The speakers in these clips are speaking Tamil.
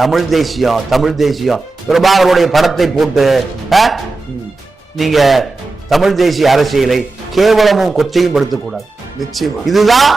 தமிழ் தேசியம் தமிழ் தேசியம். பிரபாகருடைய படத்தை போட்டு? நீங்க தமிழ் தேசிய அரசியலை கேவலமும் கொச்சையும் படுத்தக்கூடாது. நிச்சயமா. இதுதான்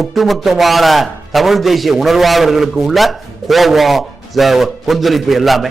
ஒட்டுமொத்தமான தமிழ் தேசிய உணர்வாளர்களுக்கு உள்ள கோபம் கொந்தளிப்பு எல்லாமே.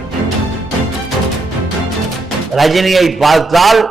ரஜினியை பார்த்தால்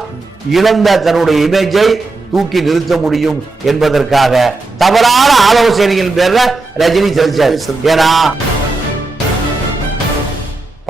இழந்த தன்னுடைய இமேஜை தூக்கி நிறுத்த முடியும் என்பதற்காக தவறான ஆலோசனைகளின் பேர்ல ரஜினி செலுத்தார் ஏன்னா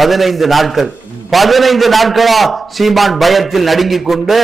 பதினைந்து நாட்கள். பதினைந்து நாட்களா சீமான் பயத்தில் நடுங்கிக் கொண்டு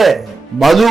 மது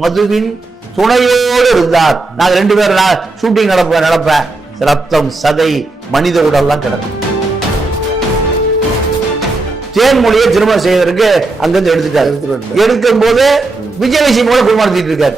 மதுவின் துணையோடு இருந்தார். நாங்க ரெண்டு பேரும் நான் ஷூட்டிங் நடப்பேன் நடப்பேன் ரத்தம் சதை மனித உடல்லாம் கிடக்கும். தேன்மொழியை திருமணம் செய்வதற்கு அங்கிருந்து எடுத்துட்டாரு. எடுக்கும் போது விஜயலட்சுமியோட குடும்பம் நடத்திட்டு இருக்காரு.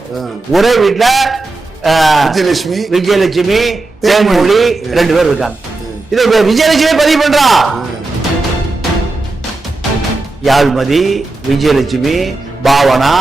ஒரே வீட்டுல விஜயலட்சுமி விஜயலட்சுமி தேன்மொழி. ரெண்டு பேர் இருக்காங்க. இதை விஜயலட்சுமி பதிவு பண்றா? யாழ்மதி விஜயலட்சுமி பாவனா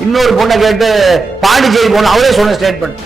இன்னொரு பொண்ணை கேட்டு பாண்டிச்சேரி பொண்ணு அவரே சொன்ன ஸ்டேட்மெண்ட்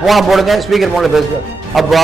போன போடுங்க ஸ்பீக்கர் போன்ல பேசுங்க. அப்போ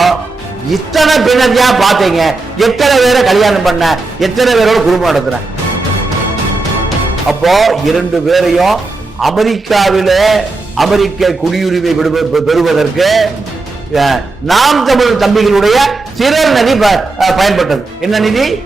இத்தனை பின்னதியா பாத்தீங்க எத்தனை பேரை கல்யாணம் பண்ண? எத்தனை பேரோட குடும்பம் நடத்துறேன் அப்போ இரண்டு பேரையும் அமெரிக்காவில அமெரிக்க குடியுரிமை விடுவ- பெறுவதற்கு நாம் தமிழ் தம்பிகளுடைய சிறல் நதி பயன்பட்டது. என்ன நிதி?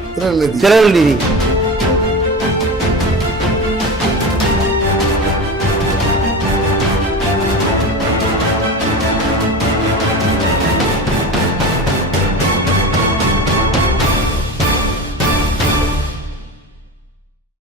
சிறல் நிதி.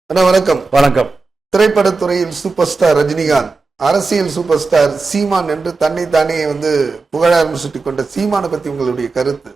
அண்ணா வணக்கம். வணக்கம். திரைப்படத்துறையில் சூப்பர் ஸ்டார் ரஜினிகாந்த். அரசியல் சூப்பர் ஸ்டார் சீமான் என்று தன்னை தானே வந்து புகழ ஆரம்பிச்சுட்டு கொண்ட சீமானை பத்தி உங்களுடைய கருத்து?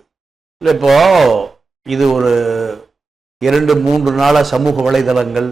இல்ல இப்போ இது ஒரு இரண்டு மூன்று நாளா சமூக வலைதளங்கள்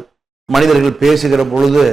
மனிதர்கள் பேசுகிற பொழுது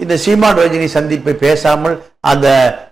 இந்த சீமான் ரஜினி சந்திப்பை பேசாமல் அந்த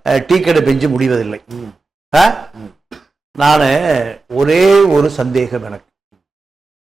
அஹ், டீ கடை பெஞ்சு முடிவதில்லை? நானு ஒரே ஒரு சந்தேகம் எனக்கு.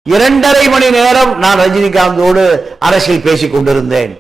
இரண்டரை மணி நேரம் நான் ரஜினிகாந்தோடு அரசியல் பேசிக் கொண்டிருந்தேன்.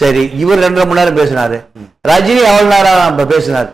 சரி இவர் ரெண்டரை மணி நேரம் பேசினாரு. ரஜினி எவ்வளவு நேரம் பேசினார்.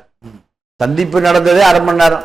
சந்திப்பு நடந்ததே அரை மணி நேரம்.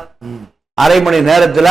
அரை மணி நேரத்துல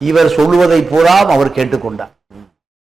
இவர் சொல்லுவதை பூராம் அவர் கேட்டுக்கொண்டார்.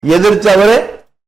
எதிர்த்தவர்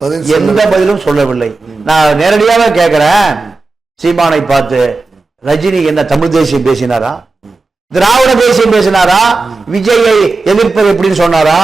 பதில் எந்த பதிலும் சொல்லவில்லை. நான் நேரடியாக கேட்கிறேன் சீமானை பார்த்து ரஜினி என்ன தமிழ் தேசியம் பேசினாரா? திராவிட தேசியம் பேசினாரா? விஜயை எதிர்ப்பது எப்படின்னு சொன்னாரா?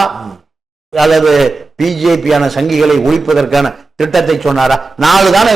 அல்லது பிஜேபியான சங்கிகளை ஒழிப்பதற்கான திட்டத்தை சொன்னாரா? நாலு தானே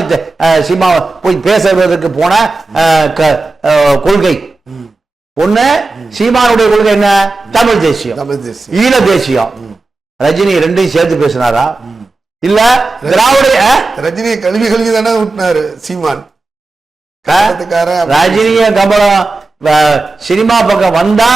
சீமா போய் பேசுவதற்கு போன கொள்கை. ஒண்ணு சீமானுடைய கொள்கை என்ன? தமிழ் தேசியம். தமிழ் தேசியம். ஈழ தேசியம். ரஜினி ரெண்டையும் சேர்த்து பேசினாரா? இல்ல திராவிட அஹ், ரஜினியை கல்வி கல்வி தானே விட்டினாரு சீமான். ரஜினிய கமலம் சினிமா பக்கம் வந்தா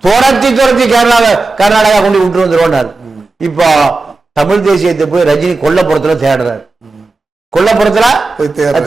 துரத்தி துரத்தி கேரளா கர்நாடகா கொண்டு விட்டு வந்துருவாரு இப்போ தமிழ் தேசியத்தை போய் ரஜினி கொல்லப்புறத்துல தேடுறாரு. கொல்லப்புறத்துல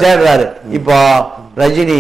தேடுறாரு. இப்போ ரஜினி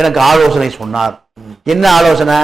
எனக்கு ஆலோசனை சொன்னார். என்ன ஆலோசனை?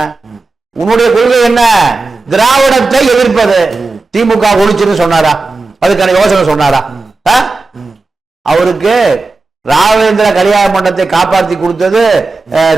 உன்னுடைய கொள்கை என்ன? திராவிடத்தை எதிர்ப்பது. திமுக ஒழிச்சுன்னு சொன்னாரா? அதுக்கான யோசனை சொன்னாரா? அவருக்கு ராகவேந்திர கல்யாண மண்டபத்தை காப்பாத்தி கொடுத்தது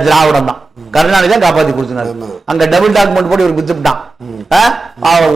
திராவிடம் தான் கருணாநிதி தான் காப்பாத்தி கொடுத்தாரு ஆமா. அங்க டபுள் டாக்குமெண்ட் போட்டு இவர் வித்துட்டான்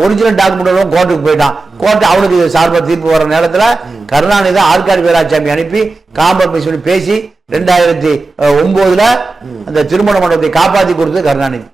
ஒரிஜினல் டாக்குமெண்ட் கோர்ட்டுக்கு போயிட்டான். கோர்ட் அவனுக்கு சார்பா தீர்ப்பு வர நேரத்துல கருணாநிதி தான் ஆற்காடு வீராசாமி அனுப்பி காம்ப்ரமைஸ் பண்ணி பேசி ரெண்டாயிரத்தி ஒன்பதுல அந்த திருமண மண்டபத்தை காப்பாத்தி கொடுத்தது கருணாநிதி.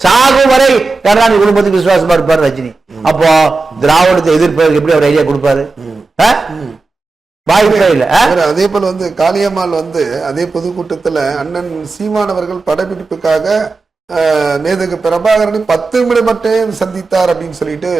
சாகும் வரை கருணாநிதி குடும்பத்துக்கு விசுவாசமா இருப்பாரு ரஜினி. அப்போ திராவிடத்தை எதிர்ப்பதற்கு எப்படி அவர் ஐடியா கொடுப்பாரு? அதே போல வந்து காளியம்மாள் வந்து அதே பொதுக்கூட்டத்துல அண்ணன் சீமான் அவர்கள் படப்பிடிப்புக்காக மேதகு பிரபாகரனை பத்து நிமிடம் மட்டும் சந்தித்தார் அப்படின்னு சொல்லிட்டு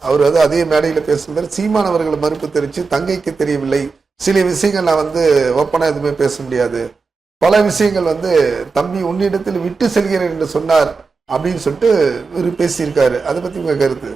அவர் வந்து அதே மேடையில பேசுகிறார் சீமான் அவர்கள் மறுப்பு தெரிவித்து தங்கைக்கு தெரியவில்லை. சில விஷயங்கள் நான் வந்து ஓப்பனா எதுவுமே பேச முடியாது. பல விஷயங்கள் வந்து தம்பி உன்னிடத்தில் விட்டு செல்கிறேன் என்று சொன்னார். அப்படின்னு சொல்லிட்டு இவர் பேசியிருக்காரு. அதை பத்தி உங்க கருத்து?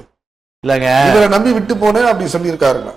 இல்லங்க. இவரை நம்பி விட்டு போனேன் அப்படி சொல்லியிருக்காருங்க.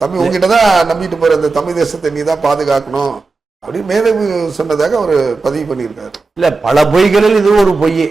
தம்பி உங்ககிட்ட தான் நம்பிட்டு போற இந்த தமிழ் தேசத்தை நீ தான் பாதுகாக்கணும் அப்படின்னு மேதகு சொன்னதாக அவர் பதிவு பண்ணியிருக்காரு. இல்ல பல பொய்களில் இது ஒரு பொய்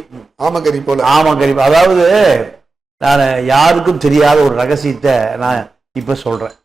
ஆமக்கரி போல. ஆமா கரிமா அதாவது நான் யாருக்கும் தெரியாத ஒரு ரகசியத்தை நான் இப்ப சொல்றேன்.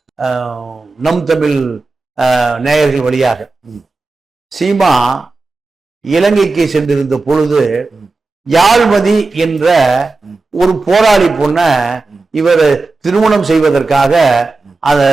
நம் தமிழ் நேயர்கள் வழியாக. சீமா இலங்கைக்கு சென்றிருந்த பொழுது யாழ்மதி என்ற ஒரு போராளி பொண்ண இவர் திருமணம் செய்வதற்காக அந்த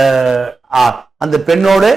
ஆ, அந்த பெண்ணோடு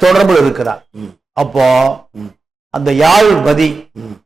தொடர்பில் இருக்கிறார். அப்போ. அந்த யாழ்மதி ம்.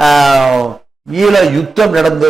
ஆஹ், ஈழ யுத்தம் நடந்து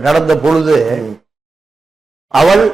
நடந்த பொழுது. அவள்.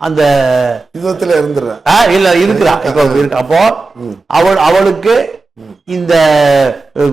அந்த யுத்தத்துல இருந்துடுற இல்ல இருக்கிறா இப்போ இருக்கு அப்போ. அவள் அவளுக்கு. இந்த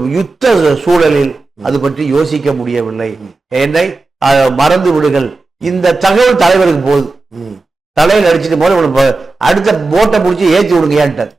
யுத்த சூழலில் அது பற்றி யோசிக்க முடியவில்லை என்னை மறந்து விடுங்கள் இந்த தகவல் தலைவருக்கு போகுது. தலையில் அடிச்சிட்டு போது ப- அடுத்த போட்டை பிடிச்சி ஏத்தி விடுங்க ஏன்ட்டார்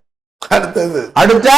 அடுத்தது அடுத்த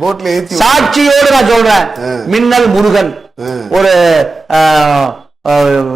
போட்ல ஏத்தி சாட்சியோடு நான் சொல்றேன். மின்னல் முருகன். ஒரு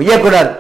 இயக்குனர்.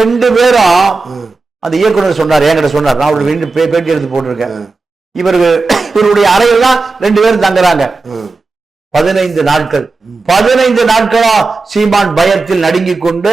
ரெண்டு பேரும். அந்த இயக்குனர் சொன்னார் என்கிட்ட சொன்னார் நான் அவருக்கு ரெண்டு பேட்டி எடுத்து போட்டிருக்கேன். இவருக்கு இவருடைய அறையில் தான் ரெண்டு பேரும் தங்குறாங்க. பதினைந்து நாட்கள் பதினைந்து நாட்களா சீமான் பயத்தில் நடுங்கிக் கொண்டு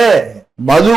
மது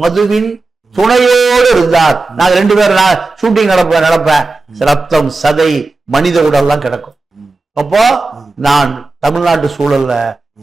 மதுவின் துணையோடு இருந்தார். நாங்க ரெண்டு பேரும் நான் ஷூட்டிங் நடப்பேன் நடப்பேன் ரத்தம் சதை மனித உடல்லாம் கிடக்கும். அப்போ நான் தமிழ்நாட்டு சூழல்ல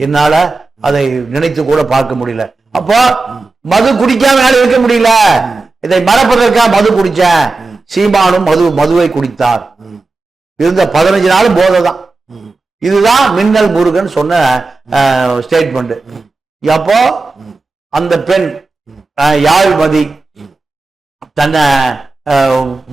என்னால அதை நினைத்து கூட பார்க்க முடியல. அப்போ மது குடிக்காம என்னால இருக்க முடியல. இதை மறப்பதற்காக மது குடிச்சேன். சீமானும் மது மதுவை குடித்தார். இருந்த பதினஞ்சு நாள் போதை தான் இதுதான் மின்னல் முருகன் சொன்ன ஸ்டேட்மெண்ட் அப்போ அந்த பெண் யாழ்மதி தன்னை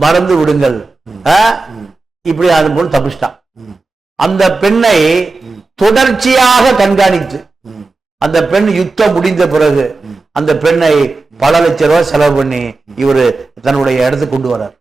மறந்து விடுங்கள். இப்படி அது போல தப்பிச்சிட்டான் அந்த பெண்ணை தொடர்ச்சியாக கண்காணித்து அந்த பெண் யுத்தம் முடிந்த பிறகு அந்த பெண்ணை பல லட்சம் ரூபாய் செலவு பண்ணி இவரு தன்னுடைய இடத்துக்கு கொண்டு வர்றார்.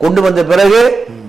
கொண்டு வந்த பிறகு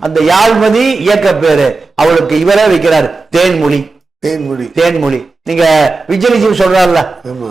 அந்த யாழ்மதி இயக்க பேரு அவளுக்கு இவரே வைக்கிறார் தேன்மொழி. தேன்மொழி தேன்மொழி நீங்க விஜயலட்சுமி சொல்றாருல்ல.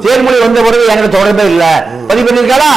தேன்மொழி வந்த பிறகு எனக்கு தொடர்பே இல்ல பதிவு பண்ணிருக்காளா.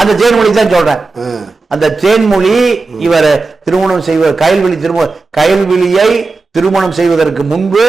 அந்த தேன்மொழி தான் சொல்றேன். அந்த தேன்மொழி இவர் திருமணம் செய்வ கயல்விழி திருமண கயல்விழியை திருமணம் செய்வதற்கு முன்பு.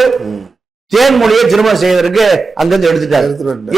தேன்மொழியை திருமணம் செய்வதற்கு அங்கிருந்து எடுத்துட்டாரு.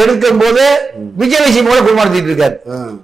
எடுக்கும் போது விஜயலட்சுமியோட குடும்பம் நடத்திட்டு இருக்காரு.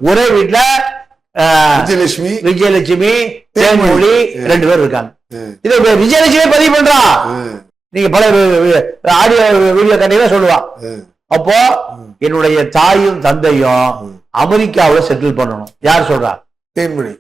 ஒரே வீட்டுல விஜயலட்சுமி விஜயலட்சுமி தேன்மொழி ரெண்டு பேர் இருக்காங்க. இதை விஜயலட்சுமி பதிவு பண்றா ஆ. நீங்க பல ஆடியோ வீடியோ கண்டிப்பா சொல்லுவா. ஆ. அப்போ என்னுடைய தாயும் தந்தையும் அமெரிக்காவுல செட்டில் பண்ணணும். யார் சொல்றா? தேன்மொழி.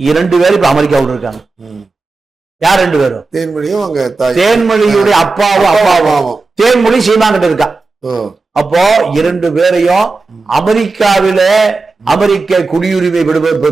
இரண்டு பேரும் இப்ப அமெரிக்காவுல இருக்காங்க. யார் ரெண்டு பேரும்? தேன்மொழியும் அவங்க தாய். தேன்மொழியுடைய அப்பாவும் அப்பாவும். தேன்மொழி சீமாங்கிட்ட இருக்கா. அப்போ இரண்டு பேரையும் அமெரிக்காவில அமெரிக்க குடியுரிமை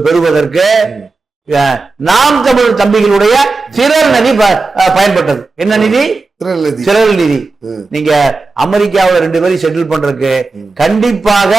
பெறுவதற்கு நாம் தமிழ் தம்பிகளுடைய சிறர் நிதி பயன்பட்டது. என்ன நிதி. சிறல் நிதி. நீங்க அமெரிக்காவுல ரெண்டு பேரும் செட்டில் பண்றதுக்கு கண்டிப்பாக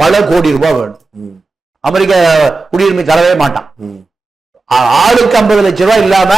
பல கோடி ரூபாய் வேணும். அமெரிக்க குடியுரிமை தரவே மாட்டான். ஆளுக்கு ஐம்பது லட்சம் ரூபாய் இல்லாம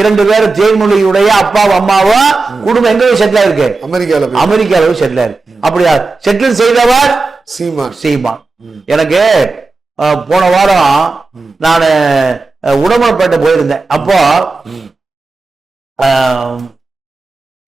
இரண்டு பேரும் தேன்மொழியுடைய அப்பாவும் அம்மாவும் குடும்பம் எங்க போய் செட்டில் இருக்கு அமெரிக்கால அமெரிக்கால போய் செட்டில் இருக்கு அப்படியா? செட்டில் செய்தவர் சீமான். சீமான். எனக்கு போன வாரம் நான் உடம்புப்பேட்டை போயிருந்தேன் அப்போ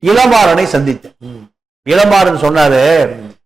இளமாறனை சந்தித்தேன் ம். இளமாறன் சொன்னாரு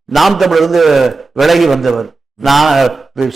நாம் தமிழிருந்து விலகி வந்தவர் நான்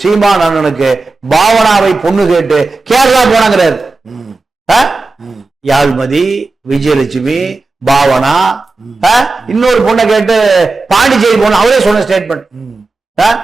சீமான் அண்ணனுக்கு பாவனாவை பொண்ணு கேட்டு கேரளா போனாங்கிறாரு ம். ஆ? யாழ்மதி விஜயலட்சுமி பாவனா ஆ? இன்னொரு பொண்ணை கேட்டு பாண்டிச்சேரி போன அவரே சொன்ன ஸ்டேட்மெண்ட்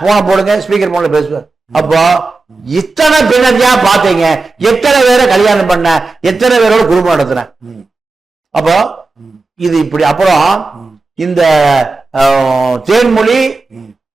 போன போடுங்க ஸ்பீக்கர் போன பேசுவார் அப்போ இத்தனை பெண்ணத்தையா பாத்தீங்க எத்தனை பேரை கல்யாணம் பண்ண? எத்தனை பேரோட குடும்பம் நடத்துறேன் ம். அப்போ இது இப்படி. அப்புறம் இந்த தேன்மொழி.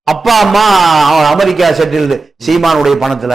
அப்பா அம்மா அவன் அமெரிக்கா செட்டில்டு சீமானுடைய பணத்துல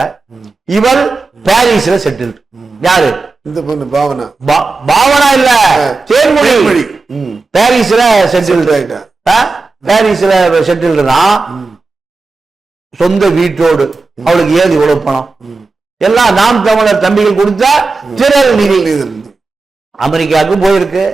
இவள் பாரிஸ்ல செட்டில்டு யாரு? இந்த பொண்ணு பாவனா. பாவனா இல்ல தேன்மொழி. பாரிஸ்ல செட்டில்டு. பாரிஸ்ல செட்டில்டுனா சொந்த வீட்டோடு அவளுக்கு ஏது இவ்வளவு பணம்? எல்லாம் நாம் தமிழர் தம்பிகள் கொடுத்த திரள் நிதி. அமெரிக்காவுக்கு போயிருக்கு.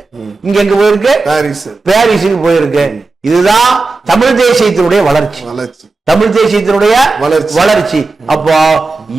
இங்க எங்க போயிருக்கு? பாரிஸ். பாரிஸுக்கு போயிருக்கு. இதுதான் தமிழ் தேசியத்தினுடைய வளர்ச்சி. வளர்ச்சி. தமிழ் தேசியத்தினுடைய வளர்ச்சி. வளர்ச்சி. அப்போ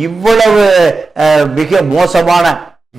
இவ்வளவு மிக மோசமான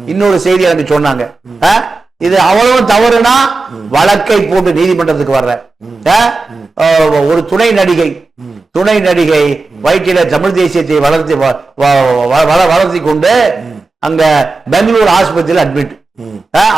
இன்னொரு செய்தி எனக்கு சொன்னாங்க. இது அவ்வளவு தவறுனா வழக்கை போட்டு நீதிமன்றத்துக்கு வர்ற. ஒரு துணை நடிகை துணை நடிகை வயிற்றில தமிழ் தேசியத்தை வளர்த்தி வளர்த்தி கொண்டு அங்க பெங்களூர் ஆஸ்பத்திரியில் அட்மிட்.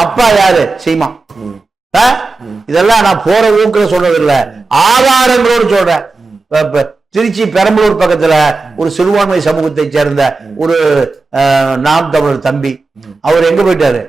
அப்பா யாரு? சீமா? இதெல்லாம் நான் போற ஊக்குல சொல்றதில்ல ஆதாரங்களோடு சொல்றேன். திருச்சி பெரம்பலூர் பக்கத்துல ஒரு சிறுபான்மை சமூகத்தை சேர்ந்த ஒரு நாம் தமிழர் தம்பி. அவர் எங்க போயிட்டாரு?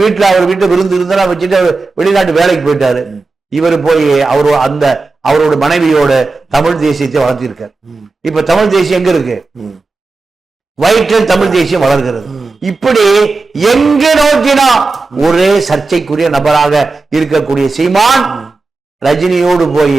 வீட்டுல அவர் வீட்டுல விருந்து இருந்தெல்லாம் வச்சுட்டு அவர் வெளிநாட்டு வேலைக்கு போயிட்டாரு. இவர் போய் அவர் அந்த அவரோட மனைவியோட தமிழ் தேசியத்தை வளர்த்திருக்காரு. இப்ப தமிழ் தேசியம் எங்க இருக்கு. வயிற்றில் தமிழ் தேசியம் வளர்கிறது. இப்படி எங்கே நோக்கினா ஒரே சர்ச்சைக்குரிய நபராக இருக்கக்கூடிய சீமான் ரஜினியோடு போய்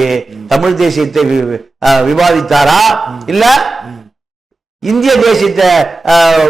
தமிழ் தேசியத்தை வி- விவாதித்தாரா? இல்ல? இந்திய தேசியத்தை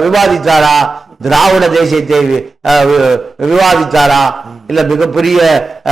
விவாதித்தாரா? திராவிட தேசியத்தை விவாதித்தாரா? இல்ல மிகப்பெரிய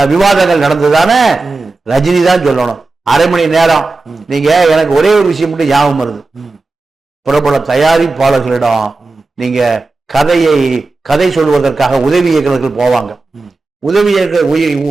விவாதங்கள் நடந்ததானே ரஜினி தான் சொல்லணும். அரை மணி நேரம். நீங்க எனக்கு ஒரே ஒரு விஷயம் மட்டும் ஞாபகம் வருது. பிரபல தயாரிப்பாளர்களிடம் நீங்க கதையை கதை சொல்வதற்காக உதவி இயக்குநர்கள் போவாங்க. உதவி இயக்க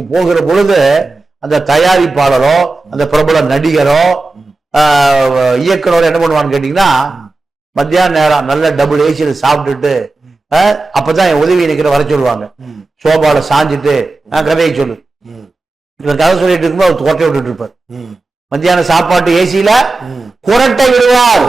போகிற பொழுது அந்த தயாரிப்பாளரோ அந்த பிரபல நடிகரோ இயக்குனரோ என்ன பண்ணுவான்னு கேட்டீங்கன்னா மத்தியான நேரம் நல்ல டபுள் ஏசியில் சாப்பிட்டுட்டு அப்பதான் என் உதவி இயக்குனர் வர சொல்லுவாங்க. சோபால சாஞ்சிட்டு "ஆஹ், கதையை சொல்லு. இவர் கதை சொல்லிட்டு இருக்கும்போது அவர் தோட்டை விட்டுட்டு இருப்பார். மத்தியான சாப்பாட்டு ஏசியில குரட்டை விடுவார்.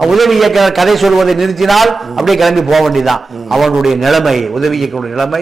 உதவி இயக்குனர் கதை சொல்வதை நிறுத்தினால் அப்படியே கிளம்பி போக வேண்டியதான் அவனுடைய நிலைமை உதவி இயக்குடைய நிலைமை.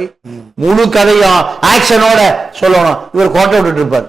முழு கதையும் ஆக்ஷனோட சொல்லணும். இவர் கோட்டை விட்டுட்டு இருப்பார்.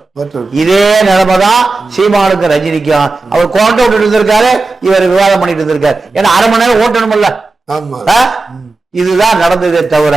இதே நிலைமை தான் சீமானுக்கும் ரஜினிக்கும். அவர் கோட்டை விட்டுட்டு இருந்திருக்காரு இவர் விவாதம் பண்ணிட்டு இருந்திருக்காரு. ஏன்னா அரை மணி நேரம் ஓட்டணும்ல ஆமா. ஆ? இதுதான் நடந்ததே தவிர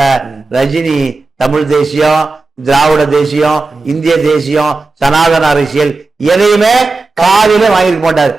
ரஜினி தமிழ் தேசியம் திராவிட தேசியம் இந்திய தேசியம் சனாதன அரசியல் எதையுமே காதில வாங்கிருக்க மாட்டார்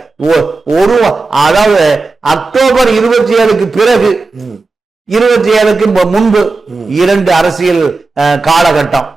ஒரு அதாவது அக்டோபர் இருபத்தி ஏழுக்கு பிறகு இருபத்தி ஏழுக்கு முன்பு இரண்டு அரசியல் காலகட்டம்.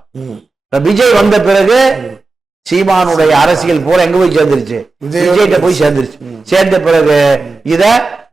விஜய் வந்த பிறகு சீமானுடைய அரசியல் பூரா எங்க போய் சேர்ந்துருச்சு? விஜய் விஜய்கிட்ட போய் சேர்ந்துருச்சு. சேர்ந்த பிறகு இத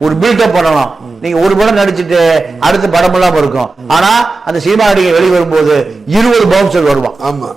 ஒரு பில்டப் பண்ணணும் நீங்க ஒரு படம் நடிச்சிட்டு அடுத்த படம் எல்லாம் இருக்கும். ஆனா அந்த சீமா நடிகை வெளியே வரும்போது இருபது பவுன்சர் வருவான். ஆமா.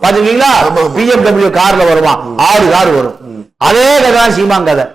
பிஎம்டபிள்யூ கார்ல வருவான். ஆறு கார் வரும். அதே கதை சீமான் கதை.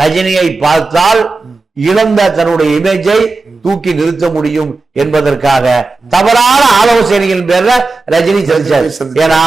ரஜினியை பார்த்தால் இழந்த தன்னுடைய இமேஜை தூக்கி நிறுத்த முடியும் என்பதற்காக தவறான ஆலோசனைகளின் பேர்ல ரஜினி சந்திச்சார். ஏன்னா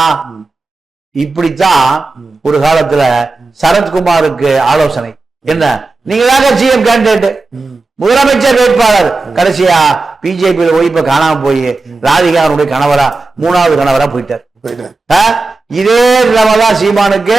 இப்படித்தான் ஒரு காலத்துல சரத்குமாருக்கு ஆலோசனை. என்ன? நீங்க தாங்க சிஎம் கேண்டிடேட் முதலமைச்சர் வேட்பாளர். கடைசியா பிஜேபியில போய் இப்ப காணாம போய் ராதிகாவுடைய கணவரா மூணாவது கணவரா போயிட்டார்? இதே நிலைமைதான் சீமானுக்கு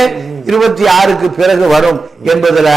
இருபத்தி ஆறுக்கு பிறகு வரும் என்பதுல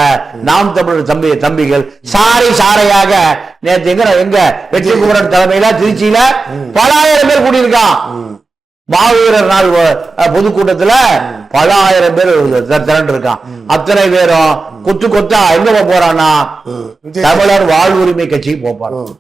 நாம் தமிழர் தம்பி தம்பிகள் சாறை சாறையாக நேத்து எங்க எங்க? வெற்றி குமரன் தலைமையில திருச்சியில பல ஆயிரம் பேர் கூடியிருக்கான். மாவீரர் நாள் பொதுக்கூட்டத்துல பல ஆயிரம் பேர் திரண்டு இருக்கான் அத்தனை பேரும் கொத்து கொத்தா எங்க போறான்னா? தமிழர் வாழ்வுரிமை கட்சிக்கு ம்.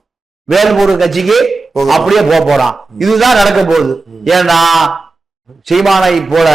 வேல்முருகன் கட்சிக்கு. அப்படியே போக போறான். இதுதான் நடக்க போகுது. ஏன்னா சீமானை போல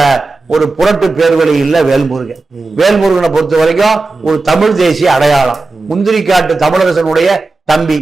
ஒரு புரட்டு பேர்வழி இல்ல வேல்முருகன். வேல்முருகனை பொறுத்த வரைக்கும் ஒரு தமிழ் தேசிய அடையாளம். முந்திரிக்காட்டு தமிழரசனுடைய தம்பி.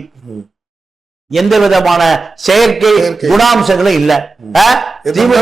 எந்த விதமான செயற்கை. குணாம்சங்களும் இல்ல. திமுக.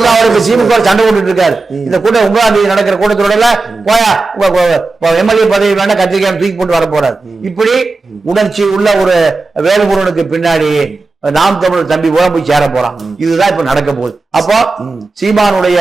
திமுக சண்டை போட்டுட்டு இருக்காரு இந்த கூட்டம் ஒன்பதாம் தேதி நடக்கிற கூட்டத்தோட போயா எம்எல்ஏ பதவி வேணா கத்திரிக்காய் தூக்கி போட்டு வர போறாரு இப்படி உணர்ச்சி உள்ள ஒரு வேலுமுருகனுக்கு பின்னாடி நாம் தமிழ் தம்பி பூரா போய் சேர போறான். இதுதான் இப்ப நடக்க போகுது. அப்போ சீமானுடைய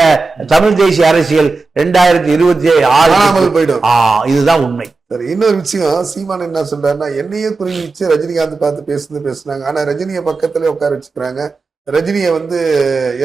தமிழ் தேசிய அரசியல் ரெண்டாயிரத்தி இருபத்தி ஆறு காணாமல் போயிடும் ஆ இதுதான் உண்மை. சரி இன்னொரு விஷயம் சீமான் என்ன சொல்றாருன்னா என்னையே குறி வச்சு ரஜினிகாந்த் பார்த்து பேசுனது பேசுனாங்க. ஆனா ரஜினியை பக்கத்துல உட்கார வச்சுக்கிறாங்க. ரஜினியை வந்து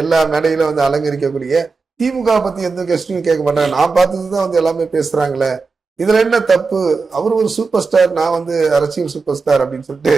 எல்லா மேடையில வந்து அலங்கரிக்கக்கூடிய திமுக பத்தி எந்த கெஸ்டும் கேட்க மாட்டாங்க. நான் பார்த்ததுதான் வந்து எல்லாமே பேசுறாங்களே. இதுல என்ன தப்பு? அவர் ஒரு சூப்பர் ஸ்டார் நான் வந்து அரசியல் சூப்பர் ஸ்டார் அப்படின்னு சொல்லிட்டு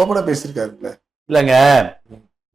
ஓபனா பேசியிருக்காருல்ல? இல்லங்க.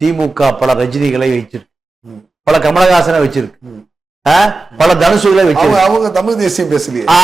திமுக பல ரஜினிகளை வச்சிருக்கு. பல கமலஹாசனை வச்சிருக்கு? பல தனுசுகளை வச்சிருக்கு. அவங்க தமிழ் தேசியம் பேசலையே. ஆ,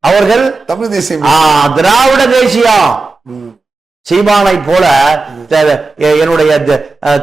அவர்கள் தமிழ் தேசியம் திராவிட தேசியம். சீமானை போல என்னுடைய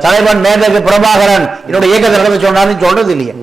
தலைவன் மேதகு பிரபாகரன் என்னுடைய இயக்கத்தை நடத்த சொன்னாருன்னு சொல்றது இல்லையே.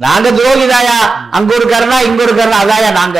நாங்க துரோகிதாயா? அங்க ஒரு கருணா இங்க ஒரு கருணா. அதாயா நாங்க?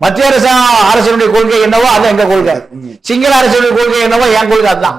மத்திய அரசு அரசினுடைய கொள்கை என்னவோ அது எங்க கொள்கை. சிங்கள அரசினுடைய கொள்கை என்னவோ என் கொள்கை அதுதான்.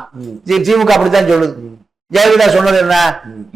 திமுக அப்படித்தான் சொல்லுது. ஜெயலலிதா சொன்னது என்ன?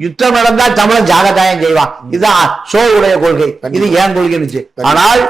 யுத்தம் நடந்தா தமிழன் ஜாகத்தாயம் செய்வான். இதுதான் ஷோ உடைய கொள்கை இது ஏன் கொள்கைன்னுச்சு ஆனால்.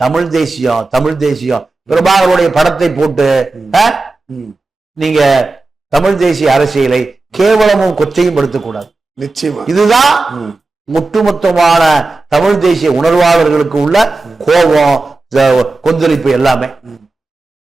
தமிழ் தேசியம் தமிழ் தேசியம் பிரபாகருடைய படத்தை போட்டு. நீங்க தமிழ் தேசிய அரசியலை கேவலமும் கொச்சையும் படுத்தக்கூடாது. நிச்சயமா. இதுதான். ஒட்டுமொத்தமான தமிழ் தேசிய உணர்வாளர்களுக்கு உள்ள கோபம் கொந்தளிப்பு எல்லாமே. அஹ்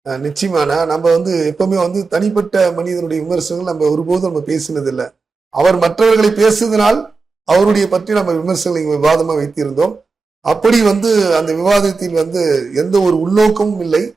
நிச்சயமாண்ணா. நம்ம வந்து எப்பவுமே வந்து தனிப்பட்ட மனிதனுடைய விமர்சனங்கள் நம்ம ஒருபோதும் நம்ம பேசினது இல்ல அவர் மற்றவர்களை பேசுவதனால் அவருடைய பற்றி நம்ம விமர்சனங்களை இங்க விவாதமா வைத்திருந்தோம். அப்படி வந்து அந்த விவாதத்தில் வந்து எந்த ஒரு உள்நோக்கமும் இல்லை.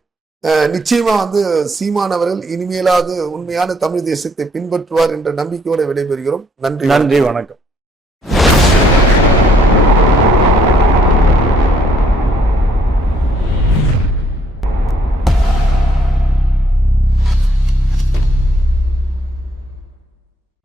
நிச்சயமா வந்து சீமான் அவர்கள் இனிமேலாவது உண்மையான தமிழ் தேசத்தை பின்பற்றுவார் என்ற நம்பிக்கையோடு விடைபெறுகிறோம். நன்றி. நன்றி வணக்கம்.